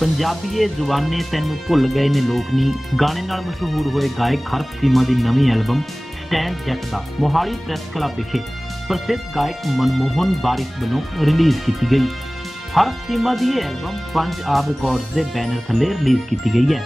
ਪੰਜਾਬੀਏ ਜ਼ੁਬਾਨੇ ਤੈਨੂੰ ਭੁੱਲ ਗਏ ਨੇ ਲੋਕ ਨੀ। ਗਾਣੇ ਨਾਲ ਮਸ਼ਹੂਰ ਹੋਏ ਗਾਇਕ ਹਰਪ ਸੀਮਾ ਦੀ ਨਵੀਂ ਐਲਬਮ ਸਟੈਂਡ ਜੱਟ ਦਾ ਮੋਹਾਲੀ ਪ੍ਰੈਸ ਕਲੱਬ ਵਿਖੇ ਪ੍ਰਸਿੱਧ ਗਾਇਕ ਮਨਮੋਹਨ ਬਾਰਿਸ ਵੱਲੋਂ ਰਿਲੀਜ਼ ਕੀਤੀ ਗਈ। ਹਰਫ ਸੀਮਾ ਦੀ ਇਹ ਐਲਬਮ ਪੰਜ ਆਬ ਰਿਕਾਰਡਸ ਦੇ ਬੈਨਰ ਥੱਲੇ ਰਿਲੀਜ਼ ਕੀਤੀ ਗਈ ਹੈ।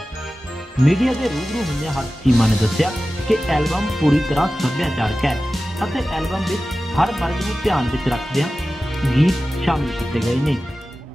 ਮੀਡੀਆ ਦੇ ਰੂਬਰੂ ਹੁੰਦਿਆਂ ਹਰਪ ਸੀਮਾ ਨੇ ਦੱਸਿਆ ਕਿ ਐਲਬਮ ਪੂਰੀ ਤਰ੍ਹਾਂ ਸੱਭਿਆਚਾਰਕ ਹੈ ਅਤੇ ਐਲਬਮ ਵਿੱਚ ਹਰ ਵਰਗ ਨੂੰ ਧਿਆਨ ਵਿੱਚ ਰੱਖਦਿਆਂ ਗੀਤ ਸ਼ਾਮਿਲ ਕੀਤੇ ਗਏ ਨੇ।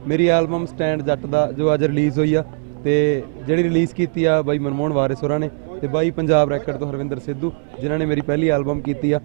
ਮੇਰੀ ਐਲਬਮ ਸਟੈਂਡ ਜੱਟ ਦਾ ਜੋ ਅੱਜ ਰਿਲੀਜ਼ ਹੋਈ ਆ, ਤੇ ਜਿਹੜੀ ਰਿਲੀਜ਼ ਕੀਤੀ ਆ ਬਾਈ ਮਨਮੋਹਨ ਵਾਰਿਸ ਹੋਰਾਂ ਨੇ, ਤੇ ਬਾਈ ਪੰਜਾਬ ਰੈਕਰਡ ਤੋਂ ਹਰਵਿੰਦਰ ਸਿੱਧੂ, ਜਿਨ੍ਹਾਂ ਨੇ ਮੇਰੀ ਪਹਿਲੀ ਐਲਬਮ ਕੀਤੀ ਆ।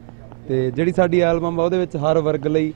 ਤੇ ਜਿਹੜੀ ਸਾਡੀ ਐਲਬਮ ਆ, ਉਹਦੇ ਵਿੱਚ ਹਰ ਵਰਗ ਲਈ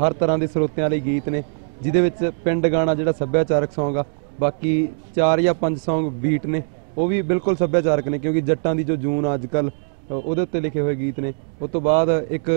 ਹਰ ਤਰ੍ਹਾਂ ਦੇ ਸਰੋਤਿਆਂ ਲਈ ਗੀਤ ਨੇ, ਜਿਹਦੇ ਵਿੱਚ ਪਿੰਡ ਗਾਣਾ ਜਿਹੜਾ ਸੱਭਿਆਚਾਰਕ Song ਆ, ਬਾਕੀ 4 ਜਾਂ 5 Song ਬੀਟ ਨੇ, ਉਹ ਵੀ ਬਿਲਕੁਲ ਸੱਭਿਆਚਾਰਕ ਨੇ, ਕਿਉਂਕਿ ਜੱਟਾਂ ਦੀ ਜੋ ਜੂਨ ਆ ਅੱਜ ਕੱਲ ਉਹਦੇ ਉੱਤੇ ਲਿਖੇ ਹੋਏ ਗੀਤ ਨੇ। ਉਸ ਤੋਂ ਬਾਅਦ ਇੱਕ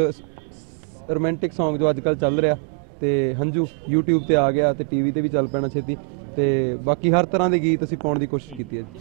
ਰੋਮਾਂਟਿਕ Song ਜੋ ਅੱਜ ਕੱਲ ਚੱਲ ਰਿਹਾ ਤੇ ਹੰਝੂ YouTube ਤੇ ਆ ਗਿਆ ਤੇ ਟੀਵੀ ਤੇ ਵੀ ਚੱਲ ਪੈਣਾ ਛੇਤੀ। ਤੇ ਬਾਕੀ ਹਰ ਤਰ੍ਹਾਂ ਦੇ ਗੀਤ ਅਸੀਂ ਪਾਉਣ ਦੀ ਕੋਸ਼ਿਸ਼ ਕੀਤੀ ਹੈ ਜੀ।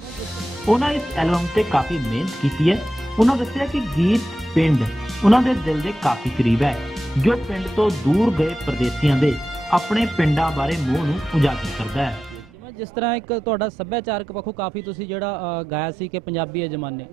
ਉਹਨਾਂ ਇਸ ਐਲਬਮ ਤੇ ਕਾਫੀ ਮਿਹਨਤ ਕੀਤੀ ਹੈ। ਉਹਨਾਂ ਦੱਸਿਆ ਕਿ ਗੀਤ ਪਿੰਡ ਉਹਨਾਂ ਦੇ ਦਿਲ ਦੇ ਕਾਫੀ ਕਰੀਬ ਹੈ ਜੋ ਪਿੰਡ ਤੋਂ ਦੂਰ ਗਏ ਪ੍ਰਦੇਸੀਆਂ ਦੇ ਆਪਣੇ ਪਿੰਡਾਂ ਬਾਰੇ ਮੋਹ ਨੂੰ ਉਜਾਗਰ ਕਰਦਾ ਹੈ। ਜਿਵੇਂ ਜਿਸ ਤਰ੍ਹਾਂ ਇੱਕ ਤੁਹਾਡਾ ਸੱਭਿਆਚਾਰਕ ਪੱਖੋਂ ਕਾਫੀ ਤੁਸੀਂ ਜਿਹੜਾ ਗਾਇਆ ਸੀ ਕਿ ਪੰਜਾਬੀ ਹੈ ਜਮਾਨੇ।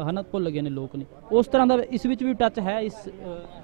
ਹਨਾ ਭੁੱਲ ਗਏ ਨੇ ਲੋਕ ਨੇ। ਉਸ ਤਰ੍ਹਾਂ ਦਾ ਇਸ ਵਿੱਚ ਵੀ ਟੱਚ ਹੈ ਇਸ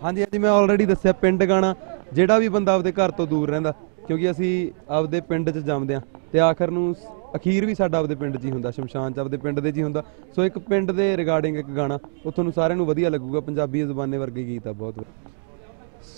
ਹਾਂਜੀ ਹਾਂਜੀ, ਮੈਂ ਆਲਰੇਡੀ ਦੱਸਿਆ, ਪਿੰਡ ਗਾਣਾ, ਜਿਹੜਾ ਵੀ ਬੰਦਾ ਆਪਦੇ ਘਰ ਤੋਂ ਦੂਰ ਰਹਿੰਦਾ, ਕਿਉਂਕਿ ਅਸੀਂ ਆਪਦੇ ਪਿੰਡ 'ਚ ਜੰਮਦੇ ਆ ਤੇ ਆਖਰ ਨੂੰ ਅਖੀਰ ਵੀ ਸਾਡਾ ਆਪਦੇ ਪਿੰਡ 'ਚ ਹੀ ਹੁੰਦਾ, ਸ਼ਮਸ਼ਾਨ 'ਚ ਆਪਦੇ ਪਿੰਡ ਦੇ 'ਚ ਹੀ ਹੁੰਦਾ। ਸੋ ਇੱਕ ਪਿੰਡ ਦੇ ਰਿਗਾਰਡਿੰਗ ਇੱਕ ਗਾਣਾ, ਉਹ ਤੁਹਾਨੂੰ ਸਾਰਿਆਂ ਨੂੰ ਵਧੀਆ ਲੱਗੂਗਾ, ਪੰਜਾਬੀ ਜ਼ੁਬਾਨੇ ਵਰਗੇ ਗੀਤ ਆ ਬਹੁਤ।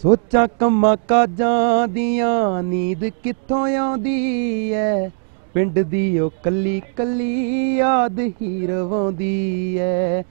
ਸੋਚਾਂ ਕੰਮਾਂ ਕਾਜਾਂ ਦੀਆਂ, ਨੀਂਦ ਕਿੱਥੋਂ ਆਉਂਦੀ ਐ? ਪਿੰਡ ਦੀ ਉਹ ਕੱਲੀ ਕੱਲੀ ਯਾਦ ਹੀ ਰਵਾਉਂਦੀ ਐ।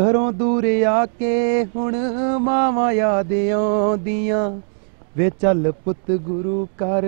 ਘਰੋਂ ਦੂਰ ਆ ਕੇ ਹੁਣ ਮਾਵਾਂ ਯਾਦ ਆਉਂਦੀਆਂ। ਵੇ ਚੱਲ ਪੁੱਤ ਗੁਰੂ ਕਰ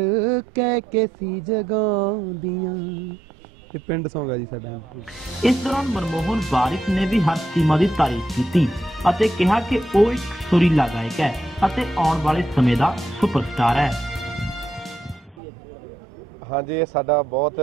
ਕਹਿ ਕੇ ਸੀ ਜਗਾਉਂਦੀਆਂ। ਇਹ ਪਿੰਡ ਸੌਂਗ ਆ ਜੀ ਸਾਡਾ। ਇਸ ਦੌਰਾਨ ਮਨਮੋਹਨ ਬਾਰਿਕ ਨੇ ਵੀ ਹਰ ਸੀਮਾ ਦੀ ਤਾਰੀਫ ਕੀਤੀ ਅਤੇ ਕਿਹਾ ਕਿ ਉਹ ਇੱਕ ਸੁਰੀਲਾ ਗਾਇਕ ਹੈ ਅਤੇ ਆਉਣ ਵਾਲੇ ਸਮੇਂ ਦਾ ਸੁਪਰਸਟਾਰ ਹੈ। ਹਾਂਜੀ, ਇਹ ਸਾਡਾ ਬਹੁਤ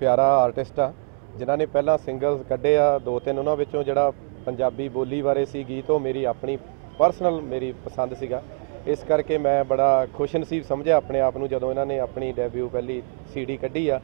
ਪਿਆਰਾ ਆਰਟਿਸਟ ਆ। ਜਿਨ੍ਹਾਂ ਨੇ ਪਹਿਲਾਂ ਸਿੰਗਲਸ ਕੱਢੇ ਆ, ਦੋ ਤਿੰਨ ਉਹਨਾਂ ਵਿੱਚੋਂ ਜਿਹੜਾ ਪੰਜਾਬੀ ਬੋਲੀ ਬਾਰੇ ਸੀ ਗੀਤ, ਉਹ ਮੇਰੀ ਆਪਣੀ ਪਰਸਨਲ ਮੇਰੀ ਪਸੰਦ ਸੀਗਾ। ਇਸ ਕਰਕੇ ਮੈਂ ਬੜਾ ਖੁਸ਼ਨਸੀਬ ਸਮਝਿਆ ਆਪਣੇ ਆਪ ਨੂੰ ਜਦੋਂ ਇਹਨਾਂ ਨੇ ਆਪਣੀ ਡੈਬਿਊ ਪਹਿਲੀ ਸੀਡੀ ਕੱਢੀ ਆ।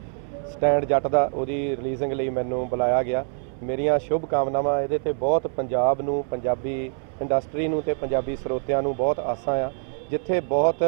ਸਟੈਂਡ ਜੱਟ ਦਾ, ਉਹਦੀ ਰਿਲੀਜ਼ਿੰਗ ਲਈ ਮੈਨੂੰ ਬੁਲਾਇਆ ਗਿਆ। ਮੇਰੀਆਂ ਸ਼ੁਭ ਕਾਮਨਾਵਾਂ ਇਹਦੇ ਤੇ ਬਹੁਤ ਪੰਜਾਬ ਨੂੰ, ਪੰਜਾਬੀ ਇੰਡਸਟਰੀ ਨੂੰ ਤੇ ਪੰਜਾਬੀ ਸਰੋਤਿਆਂ ਨੂੰ ਬਹੁਤ ਆਸਾਂ ਆ। ਜਿੱਥੇ ਬਹੁਤ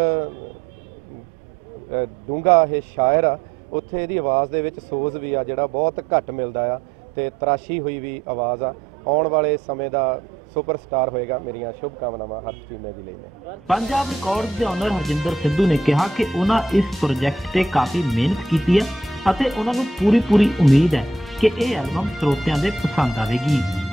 ਡੂੰਗਾ ਇਹ ਸ਼ਾਇਰ ਆ ਉੱਥੇ ਇਹਦੀ ਆਵਾਜ਼ ਦੇ ਵਿੱਚ ਸੋਜ਼ ਵੀ ਆ ਜਿਹੜਾ ਬਹੁਤ ਘੱਟ ਮਿਲਦਾ ਆ ਤੇ ਤਰਾਸ਼ੀ ਹੋਈ ਵੀ ਆਵਾਜ਼ ਆ। ਆਉਣ ਵਾਲੇ ਸਮੇਂ ਦਾ ਸੁਪਰਸਟਾਰ ਹੋਏਗਾ ਮੇਰੀਆਂ ਸ਼ੁਭ ਕਾਮਨਾਵਾਂ ਹਰ ਚੀਮੇ ਦੀ ਲਈ ਨੇ ਪੰਜਾਬ ਰਿਕਾਰਡਸ ਦੇ ਓਨਰ ਹਰਜਿੰਦਰ ਸਿੱਧੂ ਨੇ ਕਿਹਾ ਕਿ ਉਹਨਾਂ ਇਸ ਪ੍ਰੋਜੈਕਟ ਤੇ ਕਾਫੀ ਮਿਹਨਤ ਕੀਤੀ ਹੈ ਅਤੇ ਉਹਨਾਂ ਨੂੰ ਪੂਰੀ ਪੂਰੀ ਉਮੀਦ ਹੈ ਕਿ ਇਹ ਐਲਬਮ ਸਰੋਤਿਆਂ ਦੇ ਪਸੰਦ ਆਵੇਗੀ।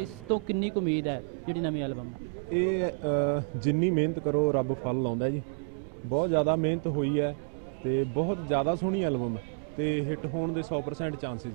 ਇਸ ਤੋਂ ਕਿੰਨੀ ਕੁ ਉਮੀਦ ਹੈ ਜਿਹੜੀ ਨਵੀਂ ਐਲਬਮ ਇਹ ਜਿੰਨੀ ਮਿਹਨਤ ਕਰੋ ਰੱਬ ਫਲ ਲਾਉਂਦਾ ਜੀ। ਬਹੁਤ ਜ਼ਿਆਦਾ ਮਿਹਨਤ ਹੋਈ ਹੈ ਤੇ ਬਹੁਤ ਜ਼ਿਆਦਾ ਸੋਹਣੀ ਐਲਬਮ ਹੈ ਤੇ ਹਿੱਟ ਹੋਣ ਦੇ 100% ਚਾਂਸਸ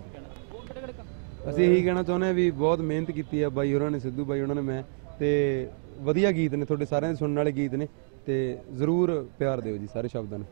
ਅਸੀਂ ਇਹੀ ਕਹਿਣਾ ਚਾਹੁੰਦੇ ਹਾਂ ਵੀ ਬਹੁਤ ਮਿਹਨਤ ਕੀਤੀ ਆ ਬਾਈ ਹੋਰਾਂ ਨੇ ਸਿੱਧੂ ਬਾਈ ਉਹਨਾਂ ਨੇ ਮੈਂ ਤੇ ਵਧੀਆ ਗੀਤ ਨੇ ਤੁਹਾਡੇ ਸਾਰਿਆਂ ਦੇ ਸੁਣਨ ਵਾਲੇ ਗੀਤ ਨੇ ਤੇ ਜ਼ਰੂਰ ਪਿਆਰ ਦਿਓ ਜੀ ਸਾਰੇ ਸ਼ਬਦਾਂ ਨੂੰ।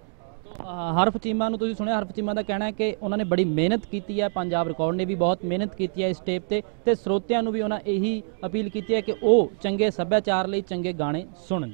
ਹਰਫ ਚੀਮਾ ਨੂੰ ਤੁਸੀਂ ਸੁਣਿਆ ਹਰਫ ਚੀਮਾ ਦਾ ਕਹਿਣਾ ਹੈ ਕਿ ਉਹਨਾਂ ਨੇ ਬੜੀ ਮਿਹਨਤ ਕੀਤੀ ਹੈ ਪੰਜਾਬ ਰਿਕਾਰਡ ਨੇ ਵੀ ਬਹੁਤ ਮਿਹਨਤ ਕੀਤੀ ਹੈ ਇਸ ਟੇਪ ਤੇ ਤੇ ਸਰੋਤਿਆਂ ਨੂੰ ਵੀ ਉਹਨਾਂ ਇਹੀ ਅਪੀਲ ਕੀਤੀ ਹੈ ਕਿ ਉਹ ਚੰਗੇ ਸੱਭਿਆਚਾਰ ਲਈ ਚੰਗੇ ਗਾਣੇ ਸੁਣਨ।